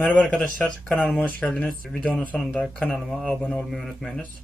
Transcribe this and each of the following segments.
Merhaba arkadaşlar, kanalıma hoş geldiniz. Videonun sonunda kanalıma abone olmayı unutmayınız.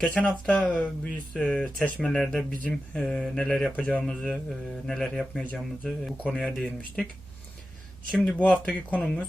Geçen hafta e, biz e, seçmelerde bizim e, neler yapacağımızı, neler yapmayacağımızı bu konuya değinmiştik. Şimdi bu haftaki konumuz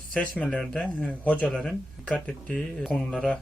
seçmelerde hocaların dikkat ettiği konulara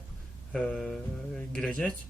gireceğiz.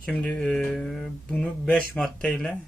Şimdi bunu 5 maddeyle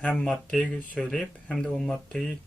hem maddeyi söyleyip hem de o maddeyi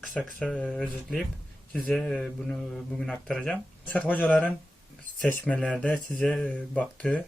kısa kısa özetleyip size e, bunu bugün aktaracağım. Mesela hocaların seçmelerde size e, baktığı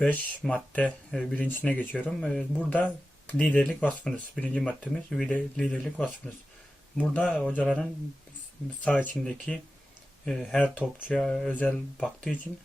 5 madde e, birincisine geçiyorum. Burada liderlik vasfınız. Birinci maddemiz lider- liderlik vasfınız. Burada hocaların sağ içindeki her topçuya özel baktığı için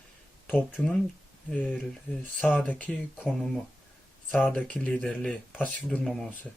topçunun sağdaki konumu, sağdaki liderliği, pasif durmaması.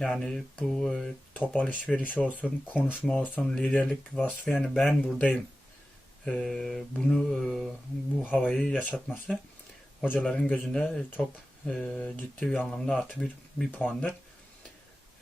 Yani bu e, top alışverişi olsun, konuşma olsun, liderlik vasfı yani ben buradayım. E, bunu e, bu havayı yaşatması hocaların gözünde çok e, ciddi bir anlamda artı bir, bir puandır.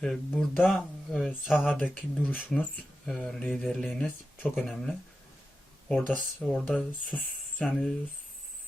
E, burada e, sahadaki duruşunuz, e, liderliğiniz çok önemli. Orada orada sus yani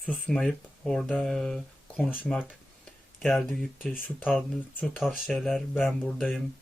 susmayıp orada e, konuşmak, geldi gitti şu tarz şu tarz şeyler ben buradayım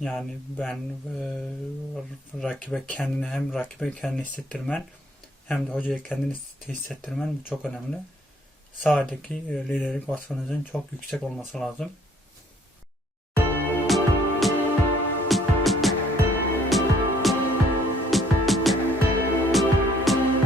yani ben e, rakibe kendini hem rakibe kendini hissettirmen hem de hocaya kendini hissettirmen çok önemli. Sahadaki e, liderlik vasfınızın çok yüksek olması lazım.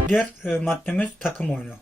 Diğer e, maddemiz takım oyunu.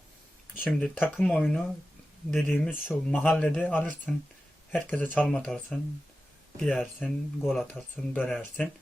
Şimdi takım oyunu dediğimiz şu mahallede alırsın. Herkese çalma atarsın. Gidersin, gol atarsın, dönersin.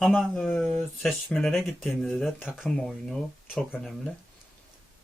Ama e, seçmelere gittiğimizde takım oyunu çok önemli.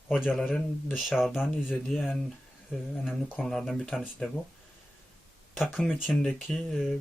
Hocaların dışarıdan izlediği en e, önemli konulardan bir tanesi de bu. Takım içindeki e,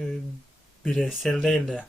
e, bireysel değil de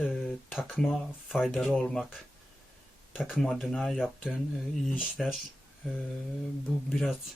e, takıma faydalı olmak, takım adına yaptığın e, iyi işler, bu biraz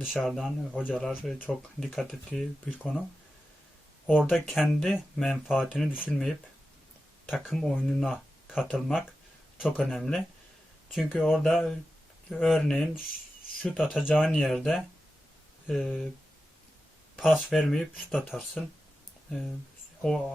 dışarıdan hocalar e, çok dikkat ettiği bir konu. Orada kendi menfaatini düşünmeyip takım oyununa katılmak çok önemli. Çünkü orada e, örneğin şut atacağın yerde e, pas vermeyip şut atarsın. E, o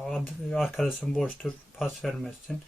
arkadaşın boştur, pas vermezsin.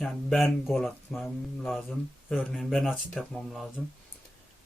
Yani ben gol atmam lazım. Örneğin ben asist yapmam lazım.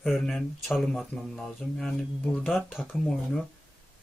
Örneğin çalım atmam lazım. Yani burada takım oyunu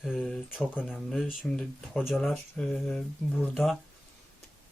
e, çok önemli. Şimdi hocalar e, burada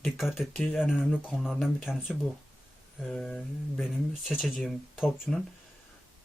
dikkat ettiği en önemli konulardan bir tanesi bu. E, benim seçeceğim topçunun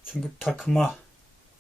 çünkü takıma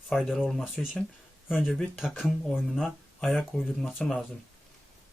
faydalı olması için önce bir takım oyununa ayak uydurması lazım.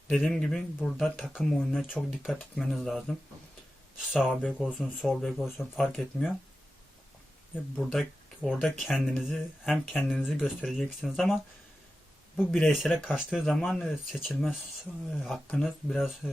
Dediğim gibi burada takım oyununa çok dikkat etmeniz lazım. Sağ bek olsun, sol bek olsun fark etmiyor. Burada orada kendinizi hem kendinizi göstereceksiniz ama bu bireysele kaçtığı zaman e, seçilme e, hakkınız biraz e,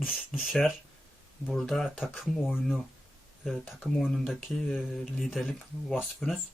düş, düşer. Burada takım oyunu takım oyunundaki liderlik vasfınız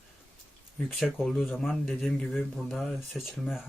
yüksek olduğu zaman dediğim gibi burada seçilme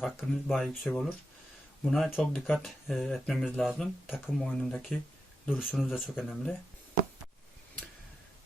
hakkınız bayağı yüksek olur. Buna çok dikkat etmemiz lazım. Takım oyunundaki duruşunuz da çok önemli.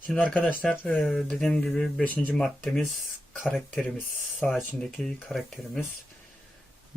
Şimdi arkadaşlar e, dediğim gibi 5. maddemiz karakterimiz. Sağ içindeki karakterimiz.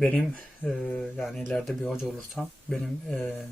Benim e, yani ileride bir hoca olursam benim e,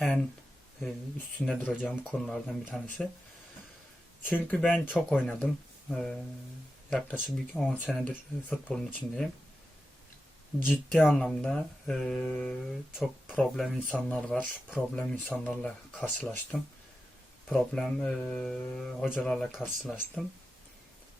en üstünde duracağım konulardan bir tanesi. Çünkü ben çok oynadım. Yaklaşık 10 senedir futbolun içindeyim. Ciddi anlamda çok problem insanlar var. Problem insanlarla karşılaştım problem e, hocalarla karşılaştım.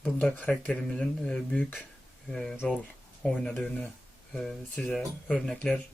Burada karakterimizin e, büyük e, rol oynadığını e, size örnekler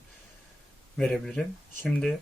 verebilirim. Şimdi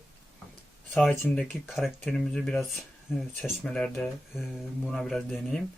sağ içindeki karakterimizi biraz e, seçmelerde e, buna biraz deneyeyim.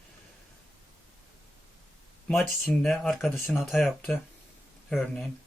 Maç içinde arkadaşın hata yaptı. Örneğin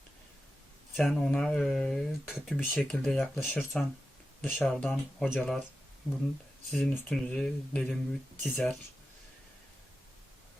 sen ona e, kötü bir şekilde yaklaşırsan dışarıdan hocalar bunu sizin üstünüzü dediğim gibi çizer.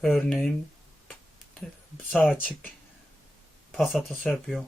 Örneğin sağ açık pas hatası yapıyor.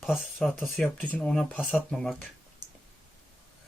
Pas hatası yaptığı için ona pas atmamak.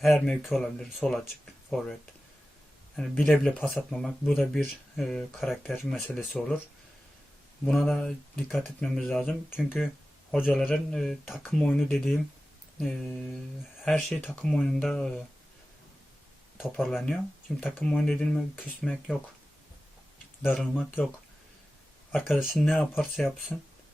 her mevki olabilir. Sol açık, forvet. Yani bile bile pas atmamak. Bu da bir e, karakter meselesi olur. Buna da dikkat etmemiz lazım. Çünkü hocaların e, takım oyunu dediğim e, her şey takım oyununda e, toparlanıyor. Şimdi takım oyunu dediğim küsmek yok. Darılmak yok. Arkadaşın ne yaparsa yapsın.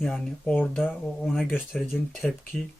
Yani orada ona göstereceğin tepki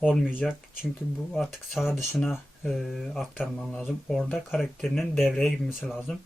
olmayacak. Çünkü bu artık saha dışına e, aktarman lazım. Orada karakterinin devreye girmesi lazım.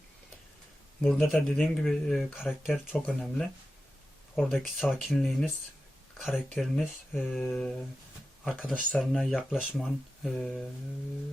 Burada da dediğim gibi e, karakter çok önemli. Oradaki sakinliğiniz, karakteriniz, e, arkadaşlarına yaklaşman, e,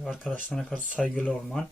arkadaşlarına karşı saygılı olman.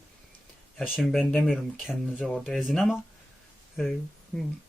Ya şimdi ben demiyorum kendinizi orada ezin ama e,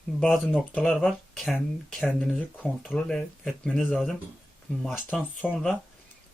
bazı noktalar var. Kend, kendinizi kontrol e- etmeniz lazım. Maçtan sonra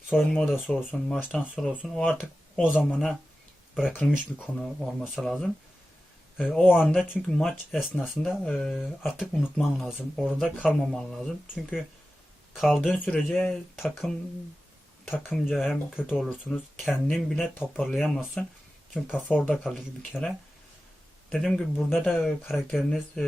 soyunma odası olsun, maçtan sonra olsun o artık o zamana bırakılmış bir konu olması lazım. E, o anda çünkü maç esnasında e, artık unutman lazım. Orada kalmaman lazım. Çünkü kaldığın sürece takım takımca hem kötü olursunuz. Kendin bile toparlayamazsın. Çünkü kafa orada kalır bir kere. Dediğim gibi burada da karakteriniz e,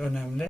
önemli.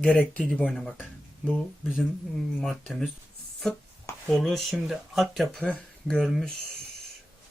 Gerektiği gibi oynamak. Bu bizim maddemiz. Futbolu şimdi altyapı görmüş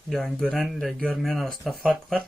yani görenle görmeyen arasında fark var.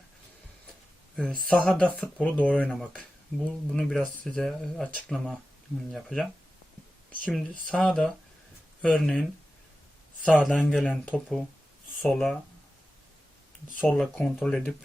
E, sahada futbolu doğru oynamak. Bu bunu biraz size açıklama yapacağım. Şimdi sahada örneğin sağdan gelen topu sola solla kontrol edip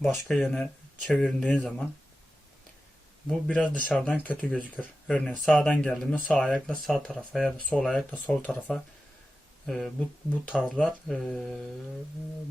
başka yöne çevirdiğin zaman bu biraz dışarıdan kötü gözükür. Örneğin sağdan geldi mi sağ ayakla sağ tarafa ya da sol ayakla sol tarafa e, bu, bu tarzlar e,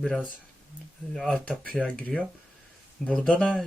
biraz altyapıya giriyor. Burada da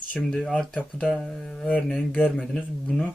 şimdi altyapıda e, örneğin görmediniz bunu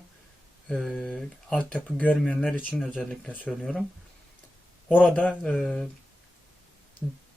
e, altyapı görmeyenler için özellikle söylüyorum. Orada e,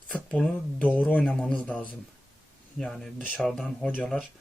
futbolu doğru oynamanız lazım. Yani dışarıdan hocalar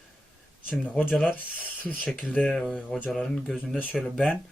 şimdi hocalar şu şekilde e, hocaların gözünde şöyle ben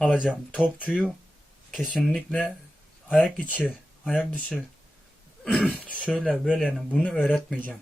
alacağım topçuyu kesinlikle ayak içi ayak dışı şöyle böyle yani bunu öğretmeyeceğim.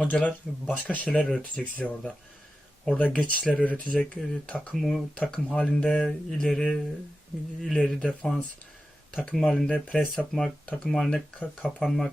Hocalar başka şeyler öğretecek size orada. Orada geçişler öğretecek, e, takımı takım halinde ileri ileri defans, takım halinde pres yapmak, takım halinde ka- kapanmak.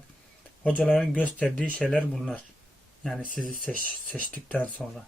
Hocaların gösterdiği şeyler bunlar. Yani sizi seç, seçtikten sonra.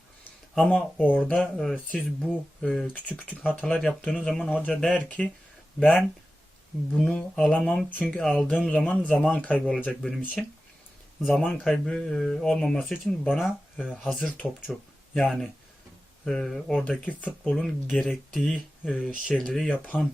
Ama orada e, siz bu e, küçük küçük hatalar yaptığınız zaman hoca der ki ben bunu alamam çünkü aldığım zaman zaman kaybı olacak benim için. Zaman kaybı e, olmaması için bana e, hazır topçu yani e, oradaki futbolun gerektiği şeyleri yapan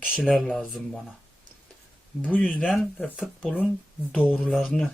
kişiler lazım bana. Bu yüzden futbolun doğrularını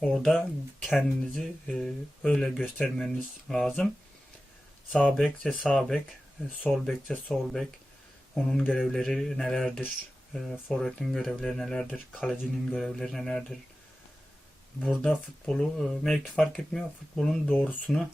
orada kendinizi öyle göstermeniz lazım. Sağ bekse sağ bek, sol bekse sol bek. Onun görevleri nelerdir? Forvetin görevleri nelerdir? Kalecinin görevleri nelerdir? Burada futbolu e, mevki fark etmiyor. Futbolun doğrusunu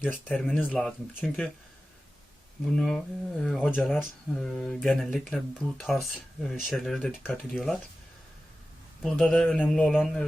göstermeniz lazım. Çünkü bunu e, hocalar e, genellikle bu tarz e, şeylere de dikkat ediyorlar. Burada da önemli olan e,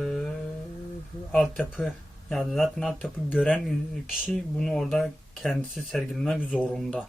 altyapı yani zaten altyapı gören kişi bunu orada kendisi sergilemek zorunda.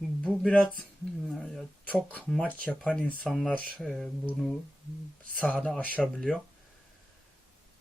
Bu biraz çok maç yapan insanlar e, bunu sahada aşabiliyor.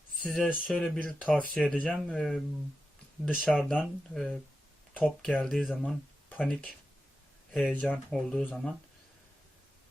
Size şöyle bir tavsiye edeceğim. E, dışarıdan e, top geldiği zaman panik, heyecan olduğu zaman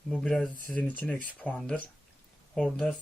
bu biraz sizin için eksi puandır. Orada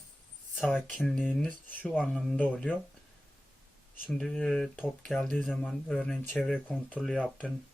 sakinliğiniz şu anlamda oluyor. Şimdi top geldiği zaman örneğin çevre kontrolü yaptın.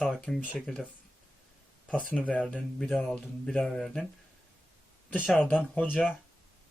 Sakin bir şekilde pasını verdin, bir daha aldın, bir daha verdin. Dışarıdan hoca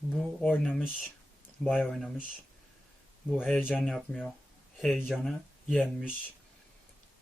bu oynamış, bay oynamış. Bu heyecan yapmıyor. Heyecanı yenmiş.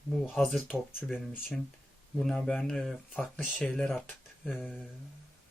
Bu hazır topçu benim için. Buna ben e, farklı şeyler artık e,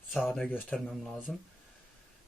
sahada göstermem lazım.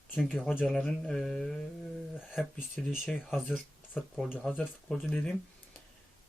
Çünkü hocaların e, hep istediği şey hazır futbolcu. Hazır futbolcu dediğim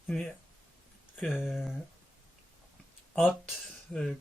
yani, e, alt e,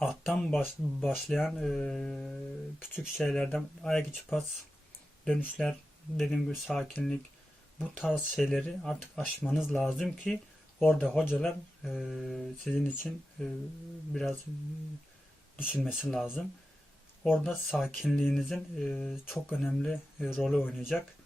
alttan baş, başlayan e, küçük şeylerden ayak içi pas, dönüşler, dediğim gibi sakinlik bu tarz şeyleri artık aşmanız lazım ki orada hocalar e, sizin için e, biraz düşünmesi lazım. Orada sakinliğinizin e, çok önemli e, rolü oynayacak.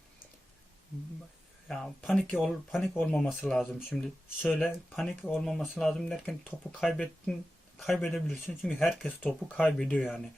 Yani panik ol, panik olmaması lazım. Şimdi şöyle panik olmaması lazım derken topu kaybettin kaybedebilirsin. Çünkü herkes topu kaybediyor yani.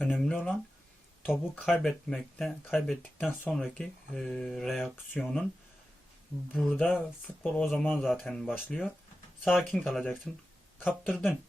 Önemli olan topu kaybetmekten kaybettikten sonraki e, reaksiyonun burada futbol o zaman zaten başlıyor. Sakin kalacaksın. Kaptırdın.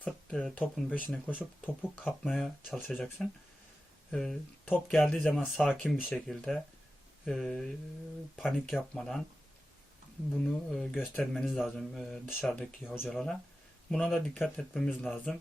Fut, e, topun peşine koşup topu kapmaya çalışacaksın. E, top geldiği zaman sakin bir şekilde e, panik yapmadan bunu e, göstermeniz lazım e, dışarıdaki hocalara. Buna da dikkat etmemiz lazım.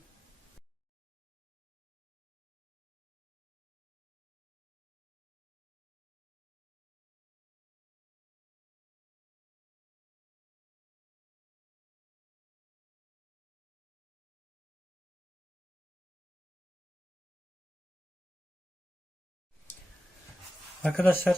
Arkadaşlar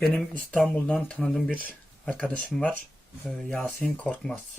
benim İstanbul'dan tanıdığım bir arkadaşım var. Ee, Yasin Korkmaz.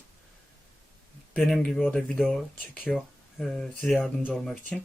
Benim gibi o da video çekiyor e, size yardımcı olmak için.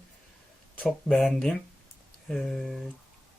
Çok beğendiğim e,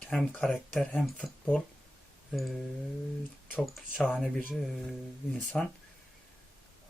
hem karakter hem futbol çok şahane bir insan.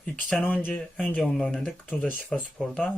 İki sene önce önce onunla oynadık. Tuzla Şifa Spor'da.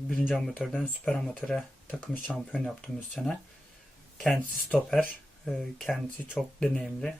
Birinci amatörden süper amatöre takımı şampiyon yaptığımız sene. Kendisi stoper. E, kendisi çok deneyimli.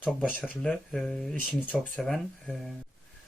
Çok başarılı. E, işini çok seven. E,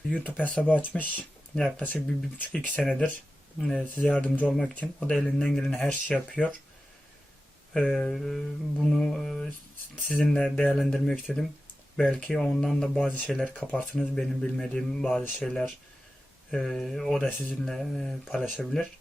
YouTube hesabı açmış. Yaklaşık bir, bir buçuk iki senedir size yardımcı olmak için. O da elinden gelen her şeyi yapıyor. Bunu e, sizinle değerlendirmek istedim. Belki ondan da bazı şeyler kaparsınız. Benim bilmediğim bazı şeyler o da sizinle e, paylaşabilir.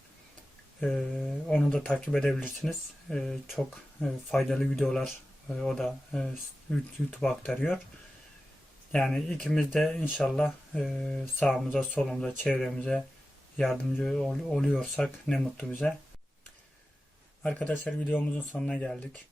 Onu da takip edebilirsiniz. Çok faydalı videolar e, o da e, YouTube'a aktarıyor. Yani ikimiz de inşallah e, sağımıza, solumuza, çevremize yardımcı ol, oluyorsak ne mutlu bize. Arkadaşlar videomuzun sonuna geldik.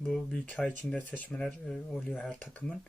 Bu bir iki ay içinde seçmeler e, oluyor her takımın.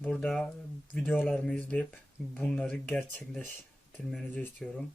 Burada videolarımı izleyip bunları gerçekleştirmenizi istiyorum.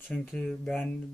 Çünkü ben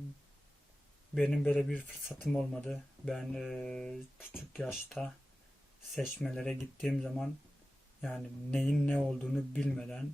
benim böyle bir fırsatım olmadı. Ben e, küçük yaşta seçmelere gittiğim zaman yani neyin ne olduğunu bilmeden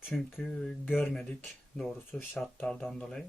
çünkü görmedik doğrusu şartlardan dolayı.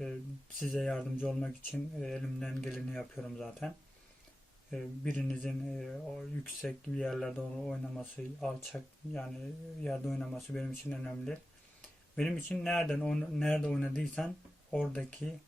E, size yardımcı olmak için e, elimden geleni yapıyorum zaten. E, birinizin e, o yüksek bir yerlerde oynaması, alçak yani yerde oynaması benim için önemli. Benim için nereden nerede oynadıysan oradaki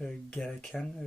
e, gereken e,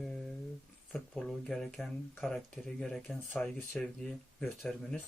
futbolu, gereken karakteri, gereken saygı, sevgiyi göstermeniz.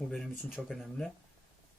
Bu benim için çok önemli.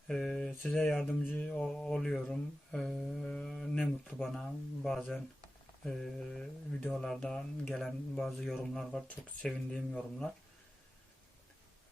E, size yardımcı oluyorum. E, ne mutlu bana. Bazen e, videolardan gelen bazı yorumlar var. Çok sevindiğim yorumlar.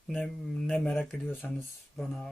Ne, ne merak ediyorsanız bana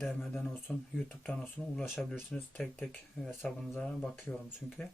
DM'den olsun, YouTube'dan olsun ulaşabilirsiniz. Tek tek hesabınıza bakıyorum çünkü.